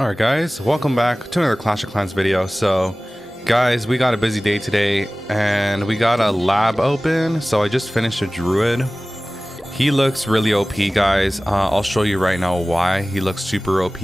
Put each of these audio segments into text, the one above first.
Alright guys, welcome back to another Clash of Clans video. So guys, we got a busy day today and we got a lab open. So I just finished a druid. He looks really OP guys. Uh, I'll show you right now why he looks super OP.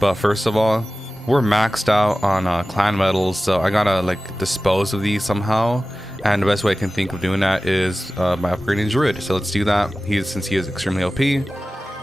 But first of all, we're maxed out on uh, clan medals. So I gotta like dispose of these somehow. And the best way I can think of doing that is uh, by upgrading druid. So let's do that. He's since he is extremely OP.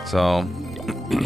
So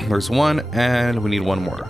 there's one and we need one more.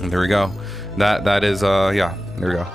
And there we go. That that is uh yeah, there we go.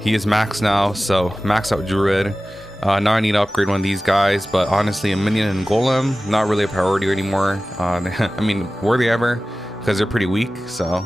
He is max now, so max out druid. Uh, now I need to upgrade one of these guys, but honestly, a minion and golem not really a priority anymore. Uh, I mean, were they ever? Because they're pretty weak, so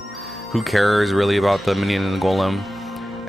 who cares really about the minion and the golem?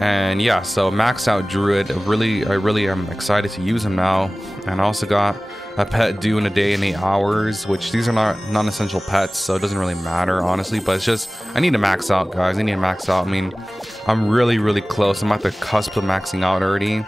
And yeah, so max out druid. Really, I really am excited to use him now. And I also got a pet due in a day and eight hours, which these are not non-essential pets, so it doesn't really matter, honestly. But it's just, I need to max out, guys. I need to max out. I mean, I'm really, really close. I'm at the cusp of maxing out already.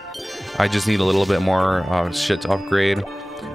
I just need a little bit more uh, shit to upgrade.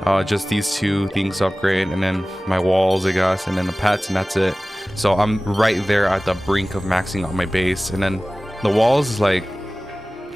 Uh, just these two things upgrade, and then my walls, I guess, and then the pets, and that's it. So I'm right there at the brink of maxing out my base, and then the walls is like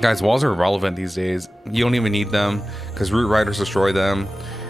Guys, walls are irrelevant these days. You don't even need them because root riders destroy them.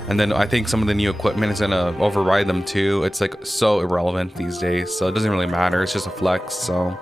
And then I think some of the new equipment is gonna override them too. It's like so irrelevant these days, so it doesn't really matter. It's just a flex. So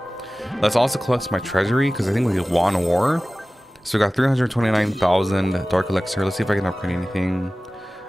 let's also collect my treasury because I think we won war. So we got 329,000 dark elixir. Let's see if I can upgrade anything.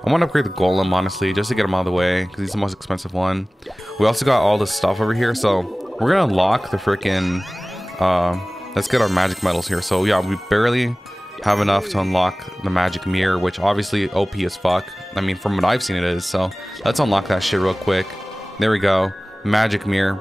I want to upgrade the golem honestly, just to get him out of the way because he's the most expensive one. We also got all this stuff over here, so we're gonna lock the freaking. Uh, let's get our magic medals here. So yeah, we barely have enough to unlock the magic mirror, which obviously OP as fuck. I mean, from what I've seen it is. So let's unlock that shit real quick. There we go. Magic mirror.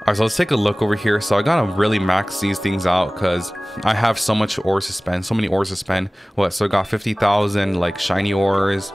Alright, so let's take a look over here. So I gotta really max these things out because I have so much ores to spend, so many ores to spend. What, so I got 50,000 like shiny ores,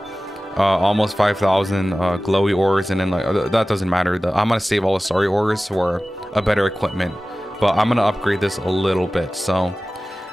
uh, almost 5,000 uh, glowy ores, and then like uh, that doesn't matter. The, I'm gonna save all the starry ores for a better equipment, but I'm gonna upgrade this a little bit. So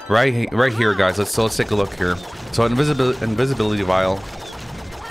right right here guys let's so let's take a look here. So invisibility invisibility vial.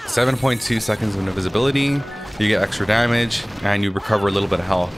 7.2 seconds of invisibility. You get extra damage and you recover a little bit of health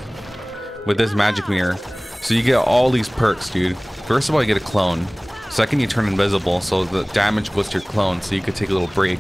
with this magic mirror. So you get all these perks dude. First of all you get a clone. Second you turn invisible so the damage goes to your clone so you could take a little break.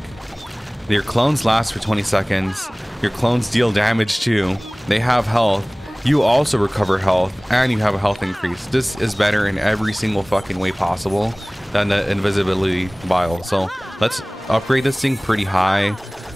Your clones last for 20 seconds. Your clones deal damage too. They have health you also recover health and you have a health increase. This is better in every single fucking way possible than the invisibility vial. So let's upgrade this thing pretty high.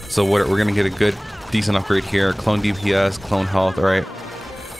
So we're, we're gonna get a good, decent upgrade here. Clone DPS, clone health, all right.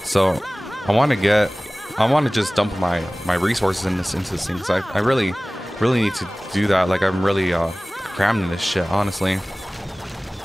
So I wanna get, I wanna just dump my, my resources in this, into this thing because I, I really, really need to do that. Like I'm really uh, crammed in this shit, honestly.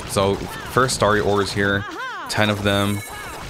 So first starry ores here, 10 of them.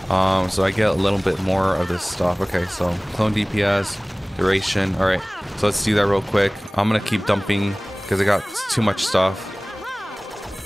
Um, so I get a little bit more of this stuff. Okay, so clone DPS, duration. All right, so let's do that real quick. I'm gonna keep dumping because I got too much stuff.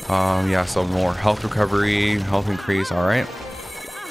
Um, yeah, so more health recovery, health increase. All right,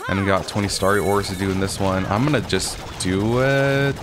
and we got 20 starry ores to do in this one. I'm gonna just do it.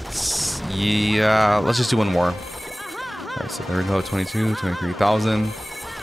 Yeah, let's just do one more. All right, so there we go. 22, 23,000.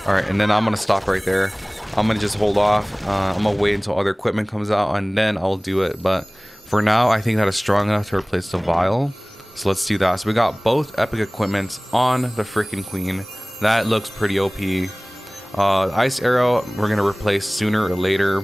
All right, and then I'm gonna stop right there. I'm gonna just hold off. Uh, I'm gonna wait until other equipment comes out and then I'll do it. But for now, I think that is strong enough to replace the vial. So let's do that. So we got both epic equipments on the freaking queen. That looks pretty OP. Uh, ice arrow we're gonna replace sooner or later,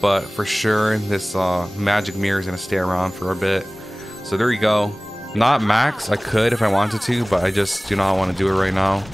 but for sure this uh, magic mirror is gonna stay around for a bit. So there you go. Not max. I could if I wanted to, but I just do not want to do it right now.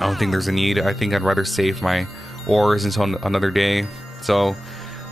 I don't think there's a need. I think I'd rather save my ores until another day. So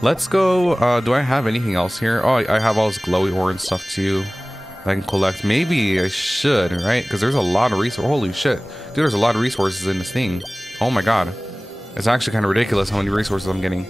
let's go. Uh, do I have anything else here? Oh, I have all this glowy ore and stuff too. I can collect. Maybe I should, right? Because there's a lot of resources. Holy shit. Dude, there's a lot of resources in this thing. Oh my god. It's actually kind of ridiculous how many resources I'm getting.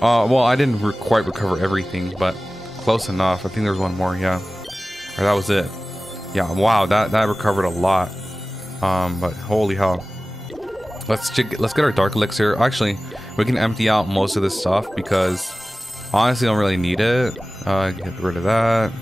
Uh, well, I didn't re quite recover everything, but close enough. I think there's one more, yeah. Or that was it. Yeah, wow, that, that recovered a lot. Um, but holy hell. Let's let's get our dark elixir. Actually, we can empty out most of this stuff because honestly, don't really need it. Uh, get rid of that.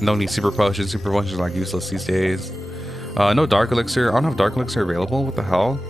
No need super potions. Super potions are like useless these days. Uh, no dark elixir. I don't have dark elixir available. What the hell?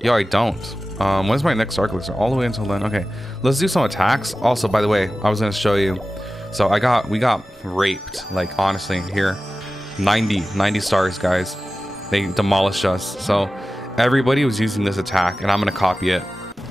Yo, I don't. Um, when's my next Dark Elixir? All the way until then. Okay, let's do some attacks. Also, by the way, I was gonna show you. So I got, we got raped. Like honestly, here, 90, 90 stars, guys. They demolished us. So everybody was using this attack, and I'm gonna copy it.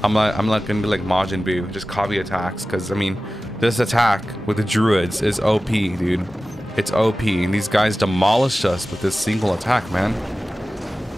I'm not, I'm gonna be like Majin Buu, just copy attacks, because I mean, this attack with the druids is OP, dude. It's OP, and these guys demolished us with this single attack, man.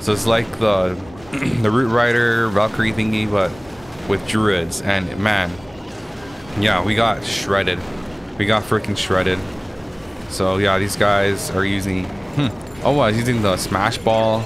So it's like the the Root Rider Valkyrie thingy, but with druids, and man, yeah, we got shredded. We got freaking shredded. So yeah, these guys are using. Hmm, oh, I was using the Smash Ball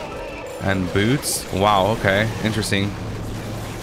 and boots. Wow, okay, interesting.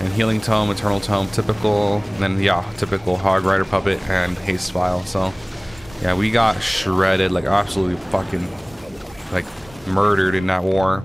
And Healing Tome, Eternal Tome, typical. And then yeah, typical Hog Rider Puppet and Haste Vial. So yeah, we got shredded, like absolutely fucking like murdered in that war.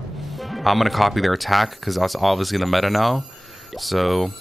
I'm gonna copy their attack because that's obviously the meta now. So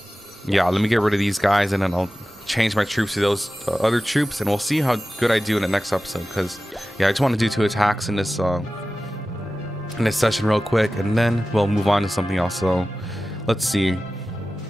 yeah, let me get rid of these guys and then I'll change my troops to those uh, other troops and we'll see how good I do in the next episode because yeah, I just want to do two attacks in this uh, in this session real quick and then we'll move on to something else. So let's see.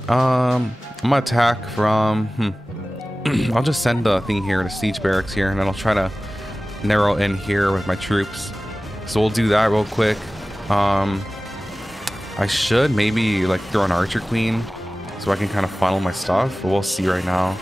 Um, I'm gonna attack from. Hmm. I'll just send the thing here to siege barracks here, and then I'll try to narrow in here with my troops. So we'll do that real quick. Um, I should maybe like throw an archer queen so I can kind of funnel my stuff, but we'll see right now.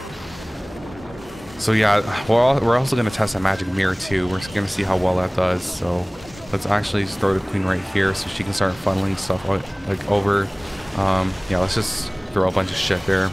So yeah, we're, all, we're also going to test that magic mirror too. We're going to see how well that does. So let's actually throw the queen right here so she can start funneling stuff like over. Um, yeah, let's just throw a bunch of shit there.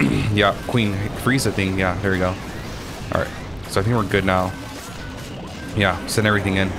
yeah, queen freeze the thing. Yeah, there we go. All right, so I think we're good now. Yeah, send everything in.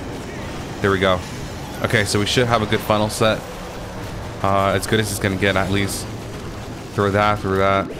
There we go. Okay, so we should have a good funnel set. Uh, as good as it's gonna get at least. Throw that, throw that.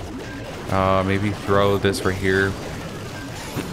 Uh, maybe throw this right here.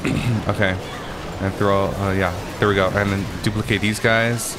okay. And throw, uh, yeah, there we go. And then duplicate these guys.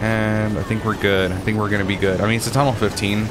And I think we're good. I think we're gonna be good. I mean, it's a Town Hall 15.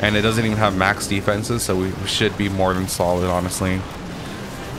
And it doesn't even have max defenses, so we should be more than solid, honestly.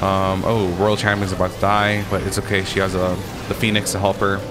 Um, oh, Royal Champion's about to die, but it's okay. She has a, uh, the Phoenix to help her.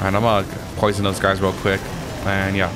And I'm gonna poison those guys real quick. And yeah,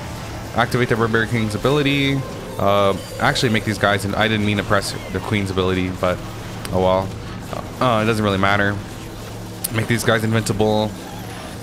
activate the Barbarian King's ability. Uh, actually make these guys, and I didn't mean to press the Queen's ability, but oh well. Uh, it doesn't really matter. Make these guys invincible.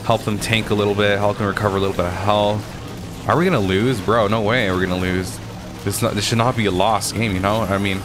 Help them tank a little bit. Help them recover a little bit of health. Are we gonna lose, bro? No way we're gonna lose. This not, this should not be a lost game, you know. I mean,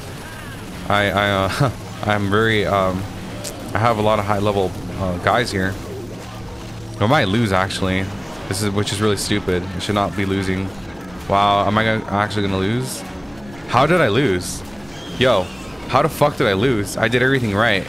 I I uh, I'm very um I have a lot of high level uh, guys here. I might lose actually. This is which is really stupid. I should not be losing. Wow, am I gonna, actually gonna lose? How did I lose? Yo, how the fuck did I lose? I did everything right.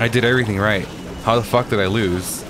I did everything right. How the fuck did I lose?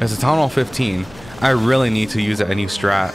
It's a Town Hall 15. I really need to use a new strat.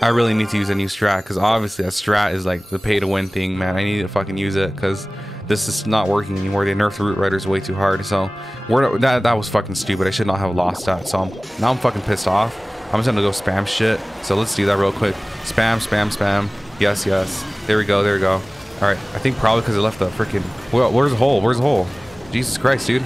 I really need to use a new strat because obviously that strat is like the pay to win thing, man. I need to fucking use it because this is not working anymore. They nerfed the root riders way too hard. So we're, that that was fucking stupid. I should not have lost that. So I'm, now I'm fucking pissed off. I'm just gonna go spam shit. So let's do that real quick. Spam, spam, spam. Yes, yes. There we go. There we go. All right. I think probably because I left the freaking. Well, where's the hole? Where's the hole? Jesus Christ, dude.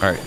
All right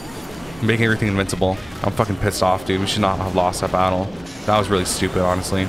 making everything invincible. I'm fucking pissed off, dude. We should not have lost that battle. That was really stupid, honestly.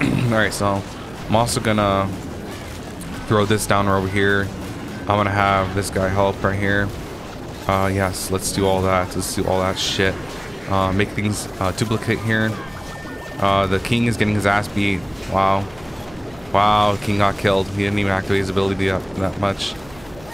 Alright, so I'm also gonna throw this down over here. I'm gonna have this guy help right here. Uh, yes, let's do all that. Let's do all that shit. Uh, make things uh, duplicate here. Uh, the king is getting his ass beat. Wow. Wow, king got killed. He didn't even activate his ability that, that much.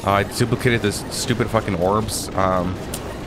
Uh, I duplicated this stupid fucking orbs. Um,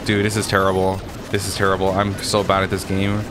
Dude, this is terrible. This is terrible. I'm so bad at this game.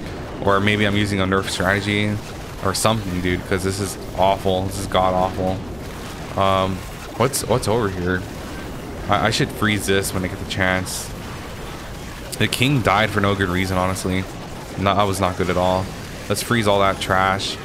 Or maybe I'm using a nerf strategy or something, dude, because this is awful. This is god awful. Um, what's what's over here? I, I should freeze this when I get the chance. The king died for no good reason, honestly. No, that was not good at all. Let's freeze all that trash.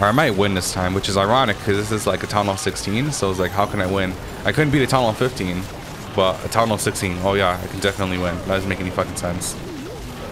Or I might win this time, which is ironic because this is like a Town Hall 16. So it's like, how can I win? I couldn't beat a Town Hall 15 but a Town Hall 16. Oh yeah, I can definitely win. That doesn't make any fucking sense.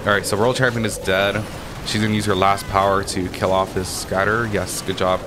Alright, so Royal Champion is dead. She's gonna use her last power to kill off this scatter. Yes, good job.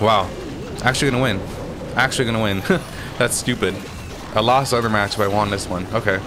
Wow. Actually gonna win. Actually gonna win. That's stupid. I lost the other match, but I won this one. Okay.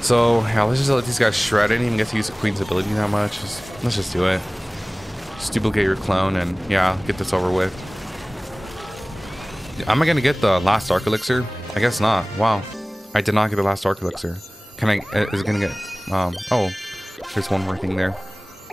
So, yeah, let's just let these guys shred. I didn't even get to use the Queen's ability that much. Let's just do it. Just duplicate your clone and, yeah, get this over with. Am I to get the last Dark Elixir? I guess not. Wow. I did not get the last Dark Elixir. Can I... Uh, is it to get... Um, oh, there's one more thing there.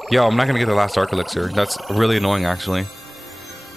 Yo, I'm not to get the last Dark Elixir. That's really annoying, actually.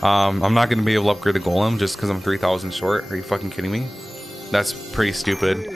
Um, I'm not to be able to upgrade the Golem just because I'm 3,000 short. Are you fucking kidding me? That's pretty stupid.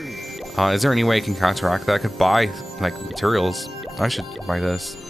Uh, is there any way I can counteract that? I could buy, like, materials. I should buy this.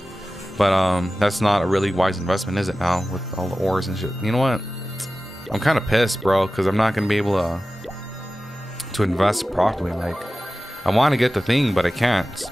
But, um, that's not a really wise investment, is it now? With all the ores and shit. You know what? I'm kind of pissed, bro, because I'm not going to be able to, to invest properly. Like, I want to get the thing, but I can't.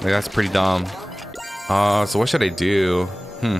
Like, that's pretty dumb. Uh, so what should I do? Hmm.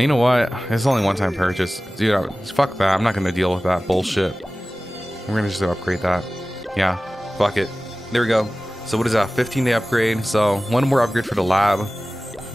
You know what? It's only one-time purchase. Dude, fuck that. I'm not going to deal with that bullshit. We're going to just upgrade that yeah, fuck it. There we go. So what is that? 15 day upgrade. So one more upgrade for the lab.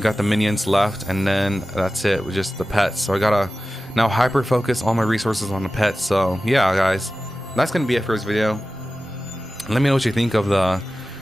Got the minions left, and then that's it with just the pets. So I gotta now hyper focus all my resources on the pets. So yeah, guys, that's gonna be it for this video. Let me know what you think of the,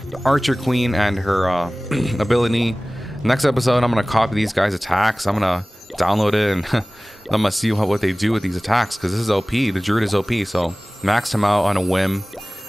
the Archer Queen and her uh, ability. Next episode, I'm gonna copy these guys' attacks. I'm gonna download it and I'm gonna see what, what they do with these attacks because this is OP. The Druid is OP, so maxed him out on a whim.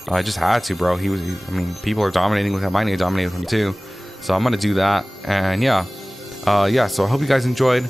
I just had to, bro. He was, he, I mean, people are dominating with him. I need to dominate with him too. So I'm gonna do that. And yeah, uh, yeah. So I hope you guys enjoyed.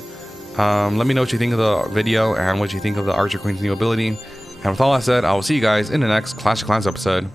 Um, let me know what you think of the video and what you think of the Archer Queen's new ability. And with all that said, I will see you guys in the next Clash of Clans episode.